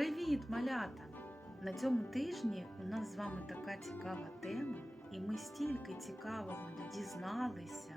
Привіт, малята! На цьому тижні у нас з вами така цікава тема, і ми стільки цікавого дізналися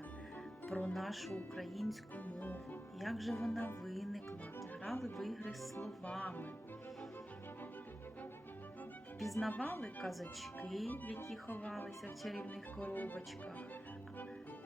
про нашу українську мову, як же вона виникла, грали в ігри словами, пізнавали казочки, які ховалися в чарівних коробочках,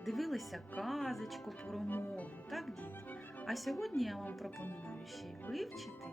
дивилися казочку про мову, так, діти? А сьогодні я вам пропоную ще й вивчити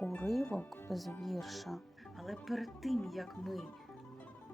Уривок з вірша Але перед тим, як ми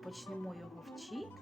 почнемо його вчити,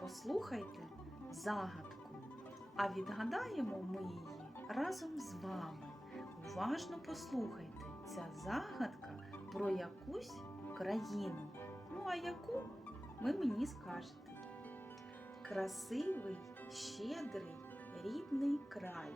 послухайте загадку. А відгадаємо ми її разом з вами. Уважно послухайте, ця загадка про якусь країну. Ну, а яку ви мені скажете? Красивий, щедрий, рідний край,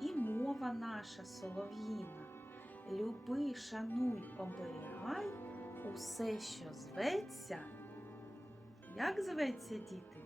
і мова наша солов'їна. Люби, шануй, оберігай усе, що зветься. Як зветься, діти?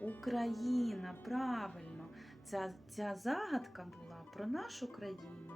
Україна, правильно. Ця, ця загадка була про нашу країну,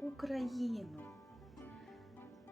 Україну.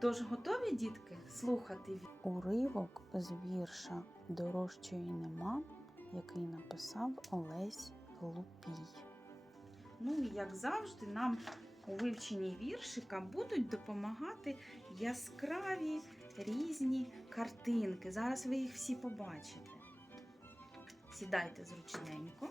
Тож готові, дітки, слухати уривок з вірша Дорожчої нема, який написав Олесь Глупій. Ну і як завжди, нам у вивченні віршика будуть допомагати яскраві різні картинки. Зараз ви їх всі побачите. Сідайте зручненько.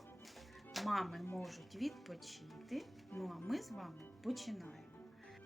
Мами можуть відпочити. Ну а ми з вами починаємо.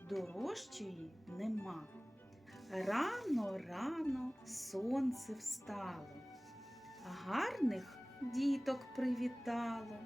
Дорожчої нема. Рано, рано сонце встало. Гарних діток привітало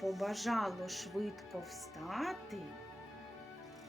побажало швидко встати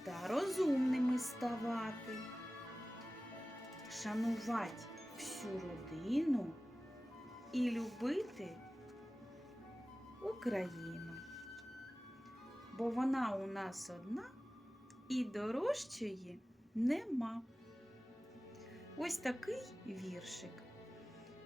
та розумними ставати, шанувати всю родину і любити Україну. Бо вона у нас одна і дорожчої нема. Ось такий віршик.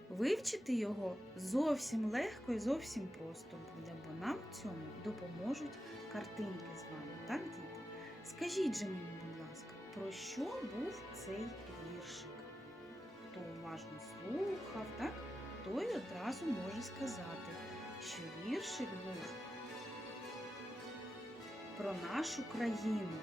Вивчити його зовсім легко і зовсім просто буде, бо нам в цьому допоможуть картинки з вами, так, діти? Скажіть же мені, будь ласка, про що був цей віршик? Хто уважно слухав, так, той одразу може сказати, що віршик був про нашу країну.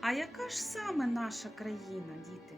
А яка ж саме наша країна, діти?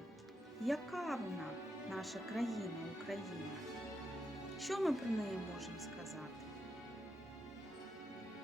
Яка вона? Наша країна, Україна. Що ми про неї можемо сказати?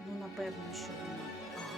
Ну, напевно, що вона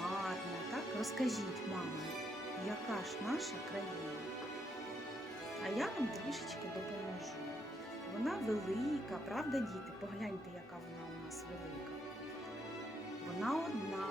гарна, так? Розкажіть, мамо, яка ж наша країна? А я вам трішечки допоможу. Вона велика, правда, діти? Погляньте, яка вона у нас велика. Вона одна.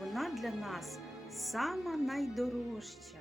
Вона для нас сама найдорожча.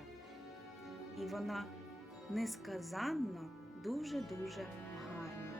І вона несказанно дуже-дуже гарно.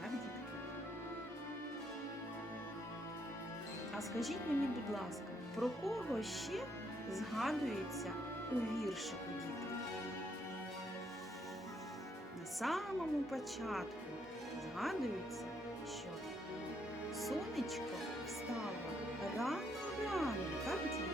Так, дітки? А скажіть мені, будь ласка, про кого ще згадується у віршику діти? На самому початку згадується, що сонечко встало рано-рано, так, діти?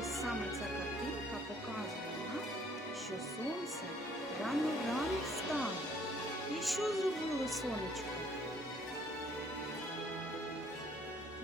Ось саме ця картинка показує нам, що сонце рано-рано встало. І що зробило сонечко?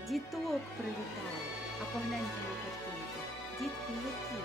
Діток привітало. А погляньте на картинку. Дітки які?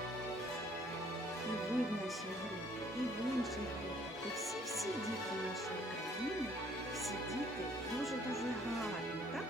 І ви в нашій групі, і в інших групах. І всі-всі діти нашої країни, всі діти дуже-дуже гарні, так?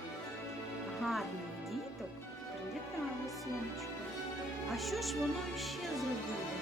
Гарних діток привітало сонечко. А що ж воно ще зробило,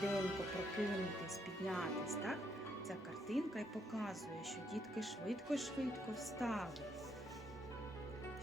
швиденько прокинутись, піднятись, так? Ця картинка і показує, що дітки швидко-швидко встали.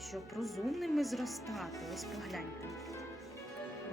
Щоб розумними зростати, ось погляньте.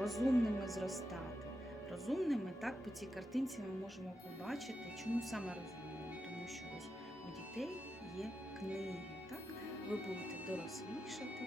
Розумними зростати. Розумними, так, по цій картинці ми можемо побачити, чому саме розумними, тому що ось у дітей є книги, так? Ви будете дорослішати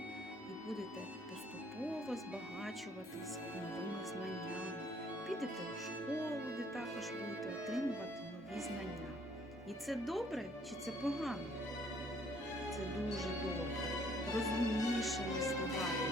і будете поступово збагачуватись новими знаннями. Підете у школу, де також будете отримувати нові знання. І це добре чи це погано? Це дуже добре. Розумнішими ставати.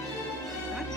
Так?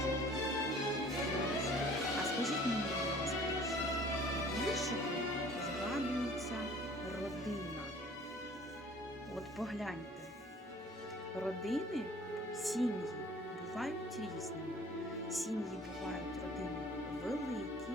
А скажіть мені, будь ласка, ще, згадується родина. От погляньте. Родини, сім'ї бувають різними. Сім'ї бувають родини великі,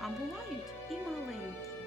а бувають і маленькі.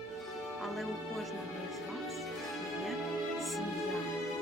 Але у кожного із вас є сім'я,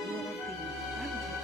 є родина. Так?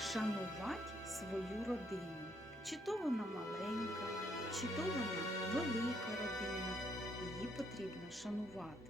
Шанувати свою родину. Чи то вона маленька, чи то вона велика родина. Її потрібно шанувати.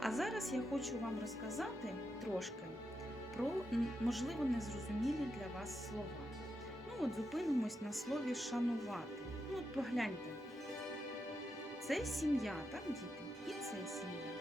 А зараз я хочу вам розказати трошки про можливо незрозумілі для вас слова. От зупинимось на слові шанувати. Ну от погляньте. Це сім'я, так, діти? І це сім'я.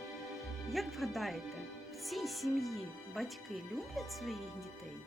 Як вгадаєте, в цій сім'ї батьки люблять своїх дітей?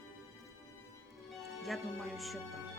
Я думаю, що так.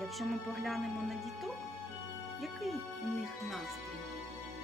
Якщо ми поглянемо на діток, який у них настрій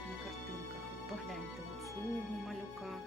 на картинках? От погляньте у цього малюка,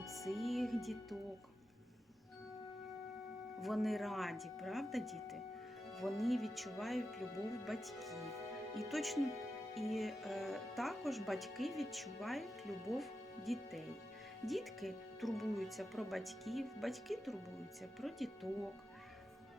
у цих діток. Вони раді, правда, діти? Вони відчувають любов батьків. І точно і е, також батьки відчувають любов дітей. Дітки турбуються про батьків, батьки турбуються про діток.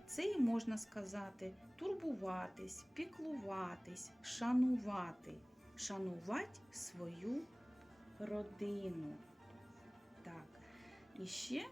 Це і можна сказати турбуватись, піклуватись, шанувати, шанувати свою родину. Так. І ще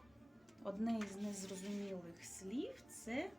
одне із незрозумілих слів це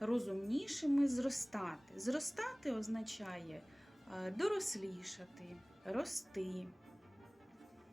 розумнішими зростати. Зростати означає е, дорослішати, рости.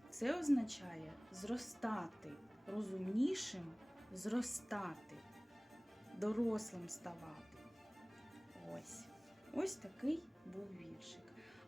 Це означає зростати, розумнішим зростати, дорослим ставати. Ось. Ось такий був віршик.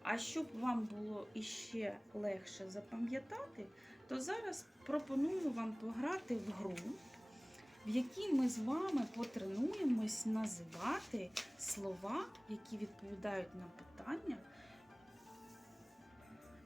А щоб вам було іще легше запам'ятати, то зараз пропоную вам пограти в гру, в якій ми з вами потренуємось називати слова, які відповідають на питання,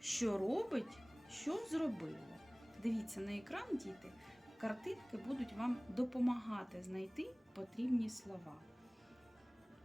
що робить, що зробило. Дивіться на екран, діти, картинки будуть вам допомагати знайти потрібні слова.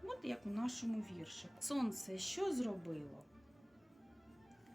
От як у нашому вірші. Сонце що зробило?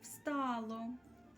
Встало.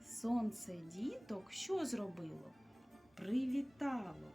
Сонце діток що зробило? Привітало.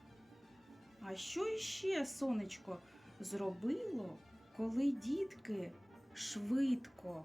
А що іще сонечко зробило, коли дітки швидко?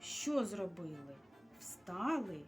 Що зробили? Встали.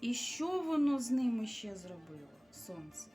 І що воно з ними ще зробило, сонце?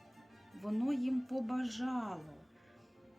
Воно їм побажало.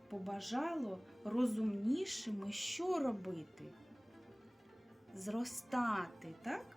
Побажало розумнішими, що робити? Зростати, так?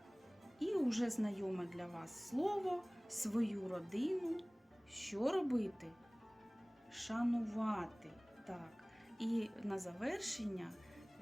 І уже знайоме для вас слово, свою родину. Що робити? Шанувати. Так. І на завершення,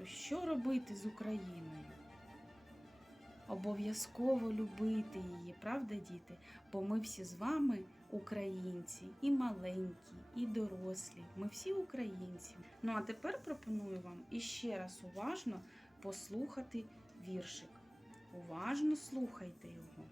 що робити з Україною? Обов'язково любити її, правда, діти? Бо ми всі з вами українці, і маленькі, і дорослі. Ми всі українці. Ну а тепер пропоную вам іще раз уважно послухати віршик. Уважно слухайте його.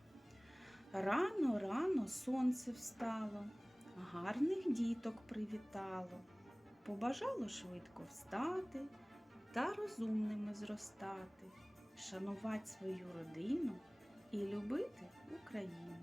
Рано, рано сонце встало, гарних діток привітало, побажало швидко встати та розумними зростати, шанувати свою родину і любити Україну.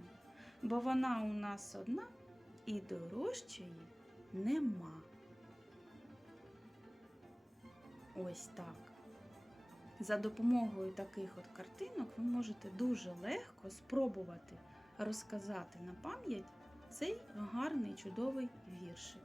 Бо вона у нас одна і дорожчої нема. Ось так. За допомогою таких от картинок ви можете дуже легко спробувати розказати на пам'ять цей гарний чудовий віршик.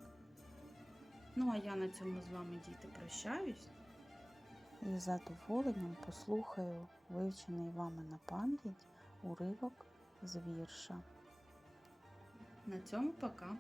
Ну а я на цьому з вами, діти, прощаюсь. І з задоволенням послухаю вивчений вами на пам'ять уривок з вірша. На цьому пока.